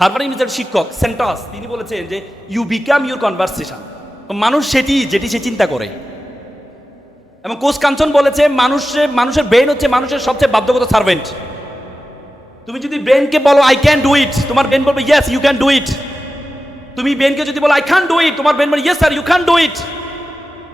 হারবার ইউনিভার্সিটির শিক্ষক সেন্টস তিনি বলেছেন যে ইউ বিকাম ইউর কনভারসেশন মানুষ সেটি, যেটি সে চিন্তা করে। এবং কোচ কাঞ্চন বলেছে মানুষের মানুষের ব্রেন হচ্ছে মানুষের সবচেয়ে বাধ্যগত সার্ভেন্ট তুমি যদি ব্রেনকে বলো আই ক্যান ডু ইট তোমার ব্রেন বলবে yes you can do it তুমি ব্রেনকে যদি বলো আই ক্যান ডু ইট তোমার ব্রেন বলে yes sir you can do it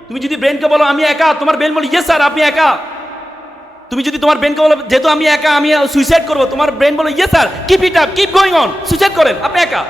তুমি যদি ব্রেনকে বলো, আমি একা, তোমার ব্রেন বলে ইয়েস স্যার আপনি একা। তুমি যদি তোমার ব্রেনকে বলো, যেহেতু আমি একা, আমি সুইসাইড করব, তোমার ব্রেন বলো yes sir keep it up keep going on suicide করেন, আপনি একা।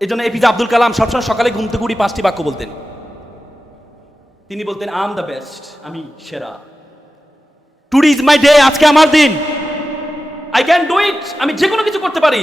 এই জন্য এপিজে আব্দুল কালাম সবসময় সকালে ঘুম থেকে পাঁচটি বাক্য বলতেন। তিনি বলতেন আম দ্য বেস্ট আমি সেরা। টুডে ইজ মাই ডে আজকে আমার দিন। আই ক্যান ডু ইট আমি যে কোনো কিছু করতে পারি।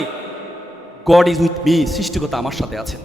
গড ইজ উইথ মি সৃষ্টিকতা আমার সাথে আছেন।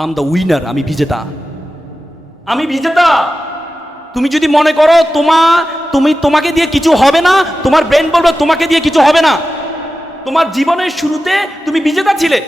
আম দ্য উইনার আমি বিজেতা। আমি বিজেতা। তুমি যদি মনে করো তোমা, তুমি তোমাকে দিয়ে কিছু হবে না, তোমার ব্রেন বলবে তোমাকে দিয়ে কিছু হবে না। তোমার জীবনের শুরুতে তুমি বিজেতা ছিলে।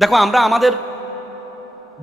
দেখো, আমরা আমাদের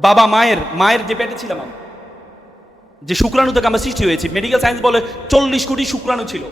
বাবা মায়ের মায়ের যে পেটে ছিলাম আমরা, যে শুক্রাণু থেকে আমরা সৃষ্টি হয়েছি মেডিকেল সায়েন্স বলে চল্লিশ কোটি শুক্রাণু ছিল।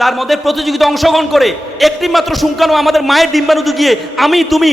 তার মধ্যে প্রতিযোগিতা অংশগ্রহণ করে একটি মাত্র শুক্রাণু আমাদের মায়ের ডিম্বাণুতে গিয়ে আমি, তুমি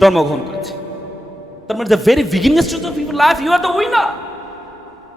জন্মগ্রহণ করেছি। তার মানে the very beginning stage of your life you are the winner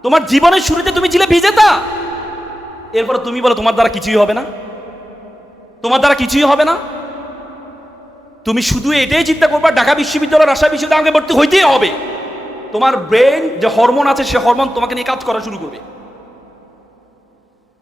তোমার জীবনের শুরুতে তুমি ছিলে বিজেতা এরপরে তুমি বলো, তোমার দ্বারা কিছুই হবে না। তোমার দ্বারা কিছুই হবে না। তুমি শুধু এটাই চিন্তা করবা, ঢাকা বিশ্ববিদ্যালয়, রাজশাহী বিশ্ববিদ্যালয় আমাকে ভর্তি হইতেই হবে। তোমার ব্রেন যে হরমোন আছে, সে হরমোন তোমাকে নিয়ে কাজ করা শুরু করবে।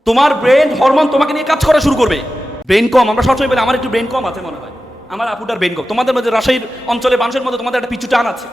তোমার ব্রেন হরমোন তোমাকে নিয়ে কাজ করা শুরু করবে। ব্রেন কম, আমরা সবসময় বলি, আমার একটু ব্রেন কম আছে মনে হয়। আমার আপুটার ব্রেন কম। তোমাদের মধ্যে রাজশাহীর অঞ্চলে মানুষের মধ্যে তোমাদের একটা পিছু টান আছে।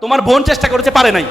তোমার বোন চেষ্টা করেছে, পারে নাই।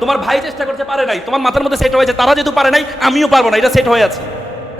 তোমার ভাই চেষ্টা করতে পারে নাই। তোমার মাথার মধ্যে সেট হয়েছে, তারা যেহেতু পারে নাই, আমিও পারব না, এটা সেট হয়ে আছে।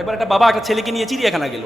একবার একটা বাবা একটা ছেলেকে নিয়ে চিড়িয়াখানা গেল।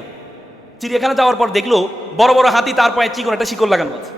চিড়িয়াখানা যাওয়ার পর দেখল, বড় বড় হাতি তার পায়ে চিকন একটা শিকড় লাগানো আছে।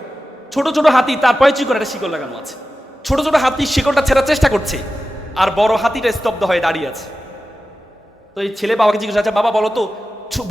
ছোট ছোট হাতি তার পায়ে চিকন একটা শিকড় লাগানো আছে। ছোট ছোট হাতি শিকড়টা ছেড়ার চেষ্টা করছে, আর বড় হাতিটা স্তব্ধ হয়ে দাঁড়িয়ে আছে। তো এই ছেলে বাবাকে জিজ্ঞেস আচ্ছা বাবা, বলো তো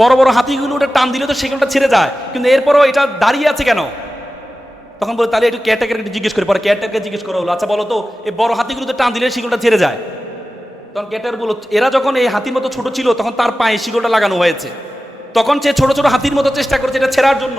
বড় বড় হাতিগুলো ওটা টান দিলে তো শিকড়টা ছেড়ে যায়, কিন্তু এরপরও এটা দাঁড়িয়ে আছে কেন? তখন বলে, তাহলে একটু কেয়ারটেকার একটু জিজ্ঞেস করে। পরে কেয়ারটেকারকে জিজ্ঞেস করো হলো আচ্ছা বলো তো, এই বড় হাতিগুলো তো টান দিলে শিকড়টা ছেড়ে যায়। তখন কেয়ারটেকার বলো এরা যখন এই হাতির মতো ছোট ছিল, তখন তার পায়ে শিকড়টা লাগানো হয়েছে। তখন সে ছোট ছোট হাতির মতো চেষ্টা করেছে এটা ছেড়ার জন্য।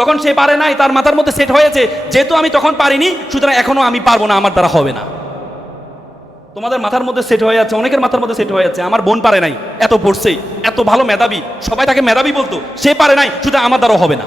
তখন সে পারে নাই, তার মাথার মধ্যে সেট হয়েছে। যেহেতু আমি তখন পারিনি, সুতরাং এখনও আমি পারব না, আমার দ্বারা হবে না। তোমাদের মাথার মধ্যে সেট হয়ে যাচ্ছে অনেকের মাথার মধ্যে সেট হয়ে যাচ্ছে আমার বোন পারে নাই, এত পড়ছে এত ভালো মেধাবী, সবাই তাকে মেধাবী বলতো, সে পারে নাই শুধু আমার দ্বারা হবে না।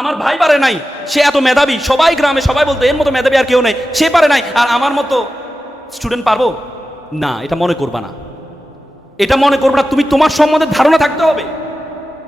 আমার ভাই পারে নাই, সে এত মেধাবী, সবাই গ্রামে সবাই বলতো, এর মতো মেধাবী আর কেউ নেই, সে পারে নাই, আর আমার মতো স্টুডেন্ট পারব? না, এটা মনে করবা না। এটা মনে করবে না, তুমি তোমার সম্বন্ধে ধারণা থাকতে হবে।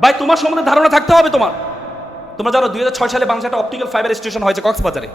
ভাই, তোমার সম্বন্ধে ধারণা থাকতে হবে তোমার। তোমরা জানো, দুই হাজার ছয় সালে বাংলাদেশে একটা অপটিক্যাল ফাইবার স্টেশন হয়েছে কক্সবাজারে।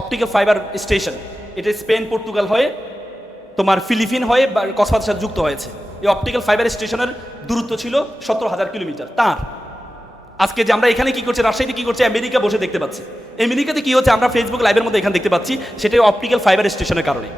অপটিক্যাল ফাইবার স্টেশন এটা স্পেন, পর্তুগাল হয়ে তোমার ফিলিপিন হয়ে বা কক্সবাজারের সাথে যুক্ত হয়েছে। এই অপটিক্যাল ফাইবার স্টেশনের দূরত্ব ছিল সতেরো হাজার কিলোমিটার। তার আজকে যে আমরা এখানে কি করছি, রাজশাহীতে কি করছি, আমেরিকা বসে দেখতে পাচ্ছি। আমেরিকাতে কি হচ্ছে, আমরা ফেসবুক লাইভের মধ্যে এখানে দেখতে পাচ্ছি, সেটাই অপটিক্যাল ফাইবার স্টেশনের কারণে।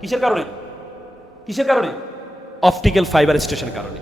কিসের কারণে? কিসের কারণে? অপটিক্যাল ফাইবার স্টেশনের কারণে।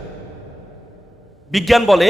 বিজ্ঞান বলে,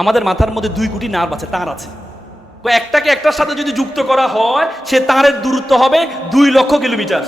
আমাদের মাথার মধ্যে দুই কোটি নার্ভ আছে, তার আছে। একটাকে একটার সাথে যদি যুক্ত করা হয়, সে তারের দূরত্ব হবে দুই লক্ষ কিলোমিটার।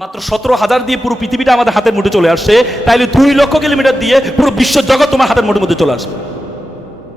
মাত্র সতেরো হাজার দিয়ে পুরো পৃথিবীটা আমাদের হাতের মুঠে চলে আসছে, তাইলে দুই লক্ষ কিলোমিটার দিয়ে পুরো বিশ্ব জগৎ তোমার হাতের মুঠের মধ্যে চলে আসবে।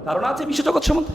ধারণা আছে বিশ্ব জগৎ সম্বন্ধে?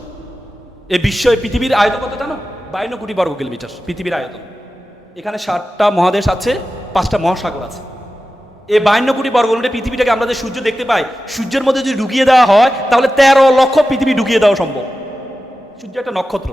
এই বিশ্ব পৃথিবীর আয়তন কত জানো? বাইন্ন কোটি বর্গ কিলোমিটার, পৃথিবীর আয়তন। এখানে ষাটটা মহাদেশ আছে, পাঁচটা মহাসাগর আছে। এই বাইন্ন কোটি বর্গ কিলোমিটার পৃথিবীটাকে আমরা যে সূর্য দেখতে পাই, সূর্যের মধ্যে যদি ঢুকিয়ে দেওয়া হয়, তাহলে তেরো লক্ষ পৃথিবী ঢুকিয়ে দেওয়া সম্ভব। সূর্য একটা নক্ষত্র।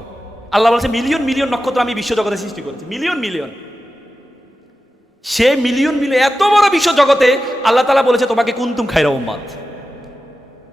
আল্লাহ বলছে, মিলিয়ন মিলিয়ন নক্ষত্র আমি বিশ্ব জগতে সৃষ্টি করেছি। Million million. সে মিলিয়ন মিলিয়ন, এত বড় বিশ্ব জগতে আল্লাহ তালা বলেছে, তোমাকে কুন্তুম খাইরা উম্মাদ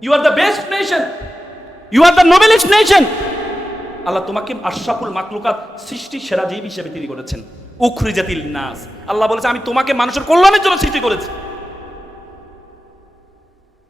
you are the best nation you are the noblest nation আল্লাহ তোমাকে আশরাফুল মাকলুকাত সৃষ্টি সেরা জীব হিসেবে তিনি করেছেন। উখরিজাতিল নাস। আল্লাহ বলেছে, আমি তোমাকে মানুষের কল্যাণের জন্য সৃষ্টি করেছি।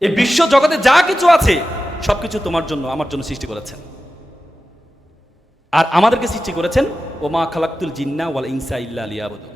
এই বিশ্ব জগতে যা কিছু আছে, সবকিছু তোমার জন্য, আমার জন্য সৃষ্টি করেছেন। আর আমাদেরকে সৃষ্টি করেছেন, ওমা খালাক্তুল জিন্না ওয়াল ইনসা ইল্লা লিয়াবুদু।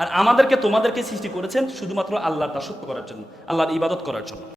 আর আমাদেরকে তোমাদেরকে সৃষ্টি করেছেন শুধুমাত্র আল্লাহর দাসত্ব করার জন্য, আল্লাহর ইবাদত করার জন্য।